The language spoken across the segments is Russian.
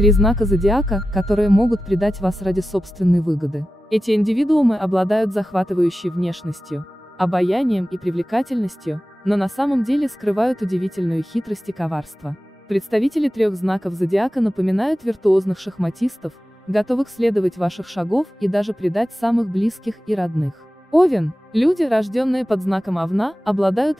Три знака зодиака, которые могут предать вас ради собственной выгоды. Эти индивидуумы обладают захватывающей внешностью, обаянием и привлекательностью, но на самом деле скрывают удивительную хитрость и коварство. Представители трех знаков зодиака напоминают виртуозных шахматистов, готовых следовать ваших шагов и даже предать самых близких и родных. Овен. Люди, рожденные под знаком Овна, обладают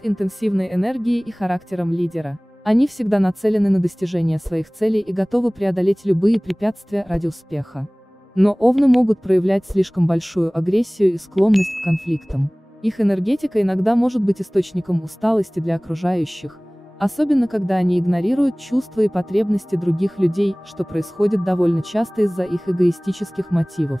интенсивной энергией и характером лидера. Они всегда нацелены на достижение своих целей и готовы преодолеть любые препятствия ради успеха. Но овны могут проявлять слишком большую агрессию и склонность к конфликтам. Их энергетика иногда может быть источником усталости для окружающих, особенно когда они игнорируют чувства и потребности других людей, что происходит довольно часто из-за их эгоистических мотивов.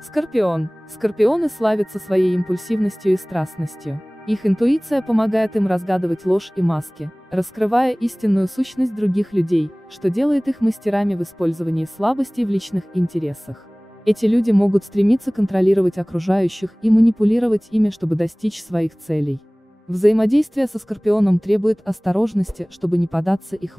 Скорпион. Скорпионы славятся своей импульсивностью и страстностью. Их интуиция помогает им разгадывать ложь и маски, раскрывая истинную сущность других людей, что делает их мастерами в использовании слабостей в личных интересах. Эти люди могут стремиться контролировать окружающих и манипулировать ими, чтобы достичь своих целей. Взаимодействие со Скорпионом требует осторожности, чтобы не поддаться их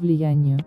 влиянию.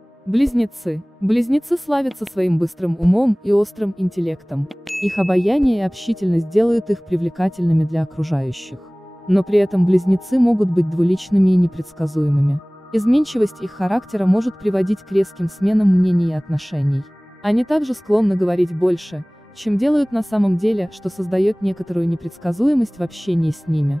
Близнецы. Близнецы славятся своим быстрым умом и острым интеллектом. Их обаяние и общительность делают их привлекательными для окружающих. Но при этом близнецы могут быть двуличными и непредсказуемыми. Изменчивость их характера может приводить к резким сменам мнений и отношений. Они также склонны говорить больше, чем делают на самом деле, что создает некоторую непредсказуемость в общении с ними.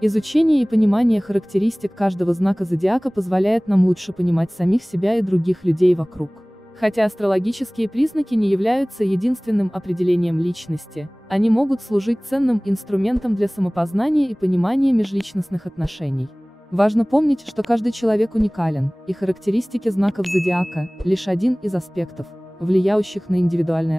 Изучение и понимание характеристик каждого знака зодиака позволяет нам лучше понимать самих себя и других людей вокруг. Хотя астрологические признаки не являются единственным определением личности, они могут служить ценным инструментом для самопознания и понимания межличностных отношений. Важно помнить, что каждый человек уникален, и характеристики знаков зодиака – лишь один из аспектов, влияющих на индивидуальные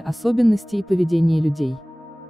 особенности и поведение людей.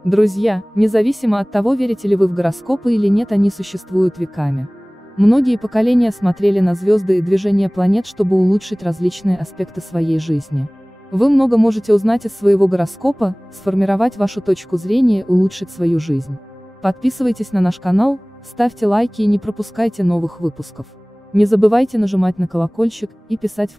Друзья, независимо от того, верите ли вы в гороскопы или нет, они существуют веками. Многие поколения смотрели на звезды и движение планет, чтобы улучшить различные аспекты своей жизни. Вы много можете узнать из своего гороскопа, сформировать вашу точку зрения и улучшить свою жизнь. Подписывайтесь на наш канал, ставьте лайки и не пропускайте новых выпусков. Не забывайте нажимать на колокольчик и писать в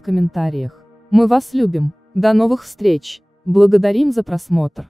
комментариях. Мы вас любим. До новых встреч. Благодарим за просмотр.